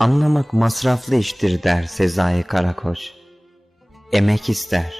Anlamak masraflı iştir der Sezai Karakoç. Emek ister,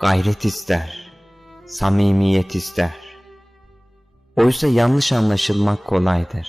gayret ister, samimiyet ister. Oysa yanlış anlaşılmak kolaydır.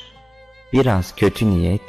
Biraz kötü niyet,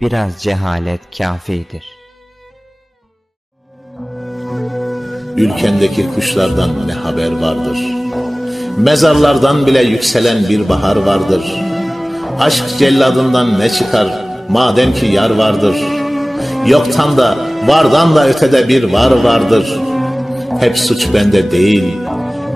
biraz cehalet kafidir. Ülkendeki kuşlardan ne haber vardır? Mezarlardan bile yükselen bir bahar vardır. Aşk celladından ne çıkar? Madem ki yar vardır. Yoktan da vardan da ötede bir var vardır. Hep suç bende değil.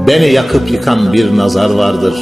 Beni yakıp yıkan bir nazar vardır.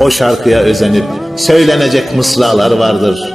O şarkıya özenip söylenecek mısralar vardır.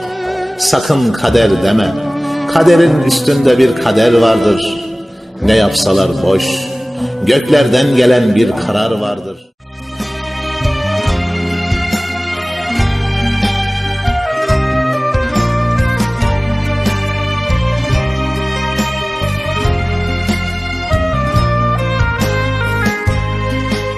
Sakın kader deme. Kaderin üstünde bir kader vardır. Ne yapsalar boş. Göklerden gelen bir karar vardır.